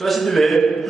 Today,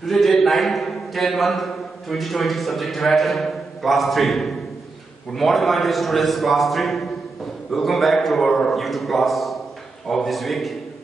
today date 9, 10 month 2020 subject matter class 3. Good morning my dear students class 3. Welcome back to our YouTube class of this week.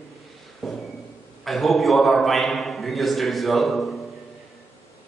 I hope you all are fine, doing your studies well,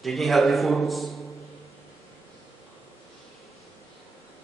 taking healthy foods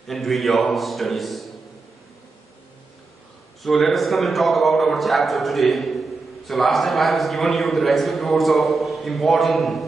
and doing your studies. So let us come and talk about our chapter today. So last time I was given you the respective words of important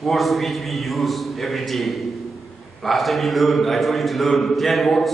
words which we use every day. Last time we learned, I told you to learn 10 words.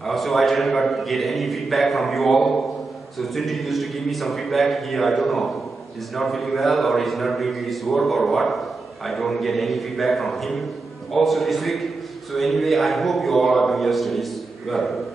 Uh, so I didn't get any feedback from you all. So Cindy used to give me some feedback. Here I don't know. He's not feeling well or he's not doing his work or what. I don't get any feedback from him. Also this week. So anyway, I hope you all are doing your studies well.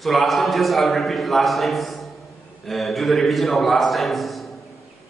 So last time just I'll repeat last time's uh, do the revision of last time's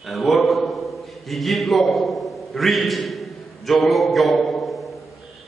uh, work. He give log, read, joglok jog.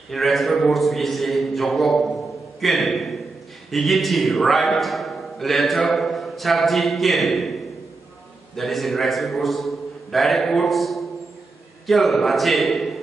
In respect words we say joglok kyun. He give write, letter, chati kin. That is in respect words. Direct words, kill mache,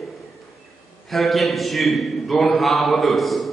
helkin shu, don't harm others.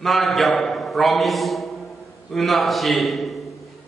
Na gyap, promise, una she,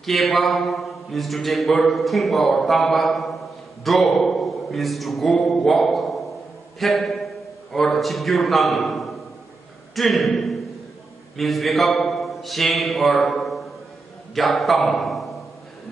Kepa means to take bird, Tumpa or Tamba. Do means to go, walk. Pet or Chipgyurnang. Twin means wake up. Sheng or Gyaktam.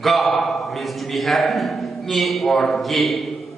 Ga means to be happy. Ni or ge.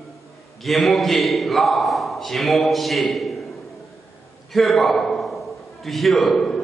Gemo ge, laugh. Shemo she. Heba, to hear.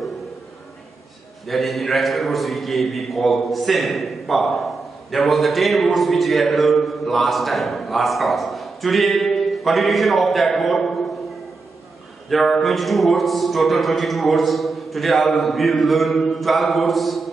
That is in respect words we, we call sin pa. There was the 10 words which we had learned last time, last class. Today, continuation of that word. There are 22 words, total 22 words. Today I will we'll learn 12 words.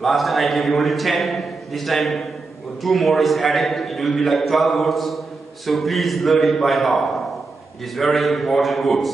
Last time I gave you only 10. This time two more is added. It will be like 12 words. So please learn it by heart. It is very important words.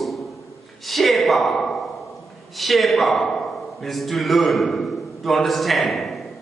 Shepa. Shepa means to learn, to understand.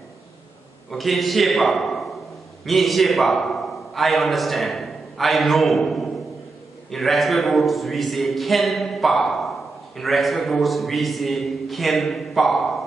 Okay, shepa. Ni shepa. I understand. I know. In respect words we say ken pa. In respect words we say ken pa.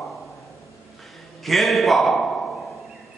Pa.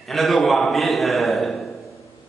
Another one, uh,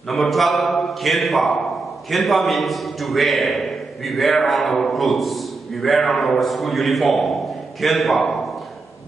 number 12, ken pa. Pa means to wear. We wear on our clothes. We wear on our school uniform. Ken pa.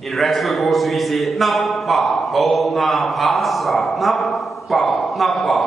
In respect words we say nap pa, ho na pa sa, nap pa, nap pa.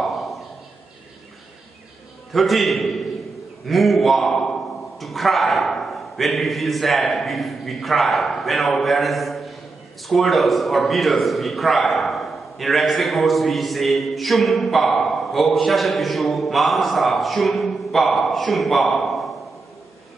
13. Mu wa, to cry. When we feel sad, we, we cry. When our parents scold us or beat us, we cry. In respect words we say shum pa, ho shashapishu, ma sa, shum pa, shum pa.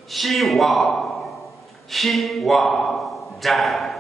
Shi wa, shi wa, die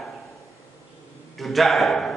to die.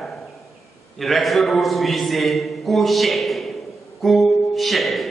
In words we say ku shek, ku shek.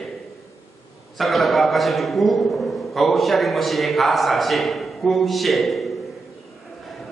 Sakata ka kasi ku, kau sharing mo she ka sa she, ku shek.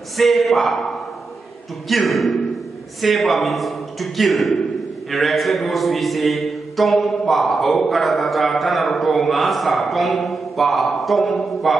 Sepa, to kill. Sepa means to kill. In words we say tong pa, kau karata ta tanar to ma sa tong pa, tong pa.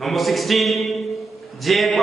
Number 16, Raja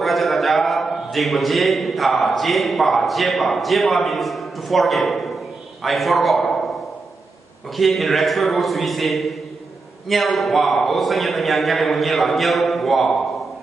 Raja, means to forget. I forgot. Okay, in respect words we say Nyel wa, Tanya Nyel wa.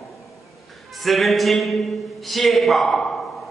17, Shepa,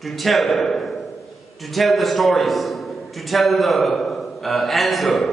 to tell, to tell the stories, to tell the uh, answer.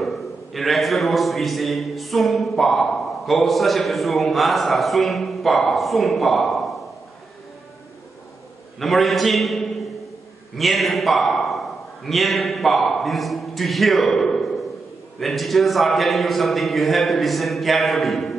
In respect words we say Sumpa, Go sasha sung asa sung pa. Number 18, Nyen pa. Nyen pa means to hear. When teachers are telling you something, you have to listen carefully.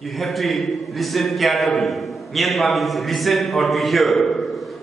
You have to listen carefully. Nyen means listen or to hear.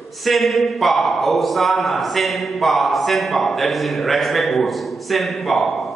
Sen pa, osana, sen pa, sen pa. That is in respect words. Sen pa.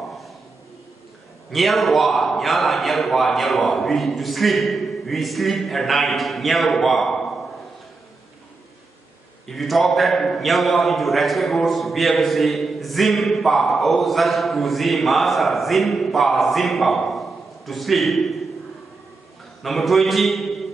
Nyelwa, nyala, nyelwa, nyelwa. We to sleep. We sleep at night. Nyelwa. If you talk that nyalwa into respect words, we have to say zimpa, o zashiku zimasa, zimpa, zimpa, to sleep. Number 20,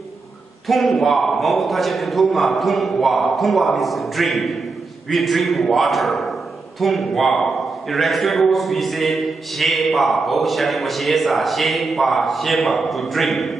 tungwa, mo tachete tunga, tungwa, tungwa means drink. We drink water, tungwa. In respect words, we say shepa, o shani shesa, shepa, shepa, to drink.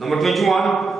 Number 21,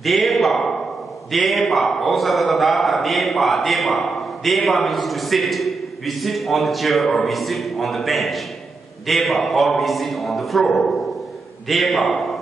Deva, Deva, also the data, Deva, Deva. Deva means to sit. We sit on the chair or we sit on the bench. Deva, or we sit on the floor. Deva.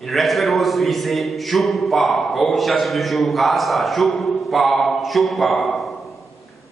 In respect words, we say Shukpa, Go Shashu Kasa, Shukpa, Shukpa.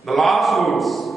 The last words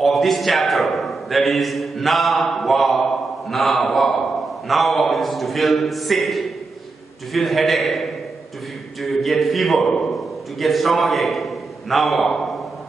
of this chapter, that is Na Wa, Na Wa. Na Wa means to feel sick, to feel headache, to, to get fever, to get stomach ache, wa,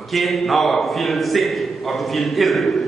okay, now feel sick or to feel ill.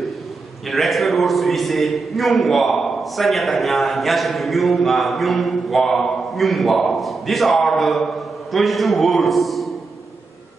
In respect words we say nyungwa, sanyatanya, nyashitu wa nyungwa, nyungwa. These are the 22 words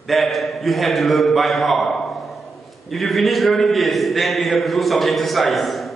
that you have to learn by heart. If you finish learning this, then you have to do some exercise.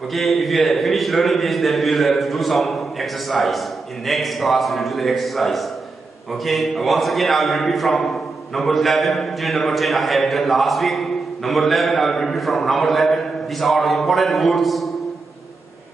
Okay, if you have finished learning this, then we will have to do some exercise in next class we will do the exercise. Okay, uh, once again I will repeat from number 11 till number 10 I have done last week. Number 11 I will repeat from number 11. These are important words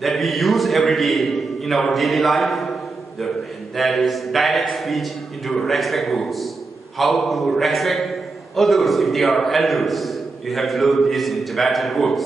that we use every day in our daily life. The, that is direct speech into respect words. How to respect others if they are elders. You have to learn this in Tibetan words.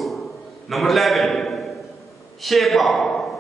Number 11. Shepa.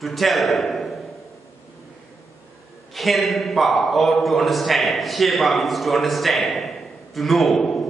To tell Kenpa or to understand. Shepa means to understand, to know.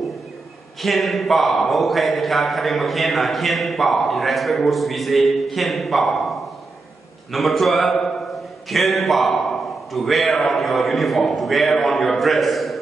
Kenpa, Mokai Karimakena, Kenpa. In respect words we say Kenpa. Number 12, Kenpa, to wear on your uniform, to wear on your dress,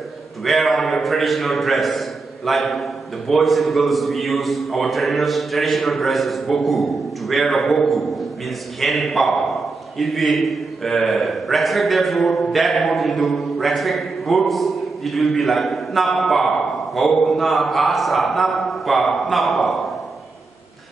wear on your traditional dress. Like the boys and girls we use our traditional, traditional dress is boku. To wear a boku means Kenpa. If we uh, respect that word, that word into respect words, it will be like napa, oh na pasa, napa, napa.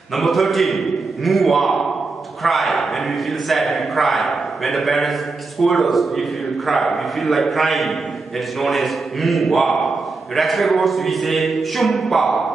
Number 13, muwa, to cry. When we feel sad, we cry. When the parents scold us, we feel cry. We feel like crying. That is known as muwa. Respect words, we say shumpa.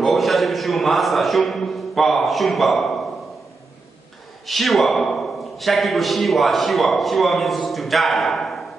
Oh, shashim shumasa, shumpa, shumpa. Shiva, Shakibu Shiva, Shiva. Shiva means to die.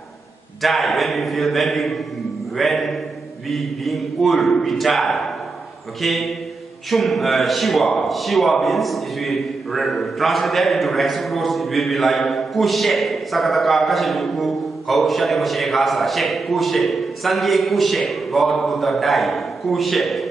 Die. When we feel, when we, when we being old, we die. Okay? Shum, uh, Shiva. Shiva means, if we translate that into reciprocals, it will be like Kushe. Sakataka Kashibuku, Kaushane Moshe Kasa, Shek, Kushe. Sangye Kushe. God Buddha die. Kushe.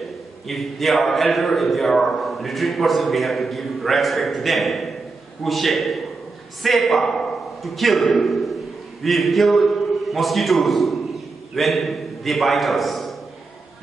If they are elder, if they are literate person, we have to give respect to them shake. Sepa, to kill. We kill mosquitoes when they bite us.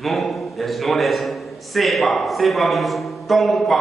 No, that's known as sepa. Sepa means tongpa.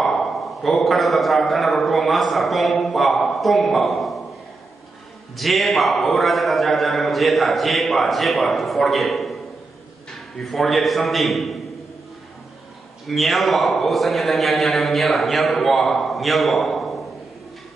To karada tra tanaro to masa tongpa, tongpa. Jepa, o raja da jaga jeta, jepa, jepa, to forget. We forget something. Nyelwa, o sanya da nyanya nyela, nyelwa, nyelwa.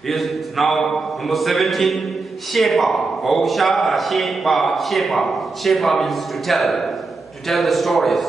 is now number 17. Shepa. Osha, Shepa, Shepa. Shepa means to tell. To tell the stories.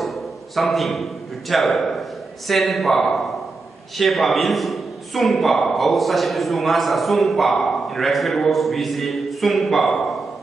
Something to tell. Senpa. Shepa means Sungpa. Osha Shepa Sungasa. Sungpa. In respect words we say Sungpa.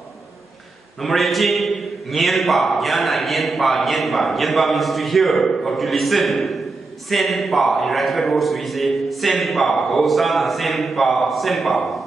Number 18. Nyenpa. Nyana, Nyenpa, Nyenpa. Nyenpa means to hear or to listen. Senpa. In respect words we say Senpa. Gosana Senpa Senpa.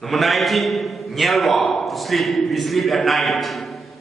Number 19, Nyelwa, to sleep. We sleep at night.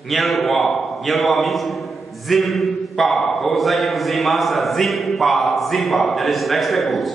Nyelwa. Nyelwa means Zimpa. Gozayu Zimasa Zimpa Zimpa. That is respect words.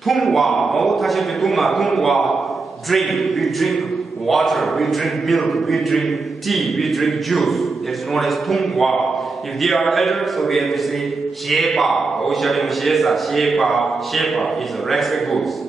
Tungwa. Oh, Tashipi Tunga Tungwa. Drink. We drink water. We drink milk. We drink tea. We drink juice. It's known as Tungwa. If they are elders, so we have to say Shepa. Osharim Shesa, Shepa, Shepa is respect goes.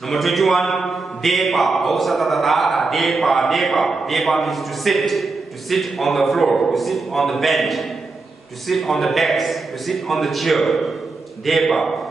Number 21, depa. Osa ta ta ta depa, depa. Depa means to sit, to sit on the floor, to sit on the bench, to sit on the desk, to sit on the chair. Depa.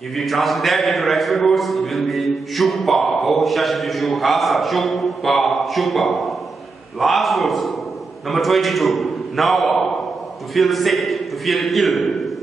If you translate that into respect words, it will be shukpa. Oh, shashitu shukpa, shukpa. Last words. Number 22, nawa. To feel sick, to feel ill.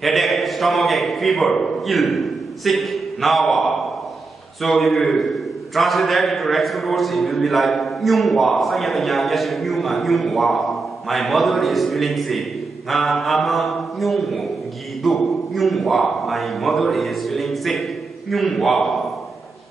Headache, stomachache, fever, ill, sick, nawa. So you translate that into respect words, it will be like nyungwa. Sanya tanya yes nyunga nyungwa. My mother is feeling sick. Nga ama nyungu gidu nyungwa. My mother is feeling sick. Nyungwa.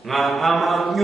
Nga ama.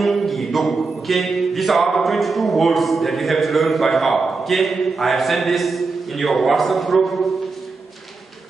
Okay, these are the 22 words that you have to learn by heart. Okay, I have sent this in your WhatsApp group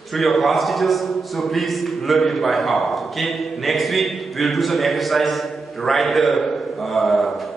through your class teachers. So please learn it by heart. Okay. Next week we will do some exercise write the uh,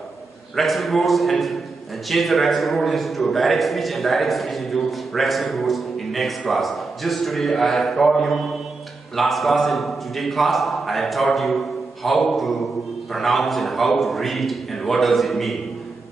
respect words and, and change the respect rules into direct speech and direct speech into respect rules in next class. Just today I have taught you last class and today class I have taught you how to pronounce and how to read and what does it mean.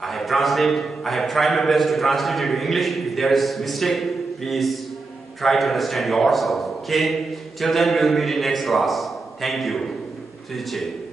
I have translated, I have tried my best to translate it into English. If there is mistake, please try to understand yourself. Okay? Till then, we'll meet in next class. Thank you. 谢谢。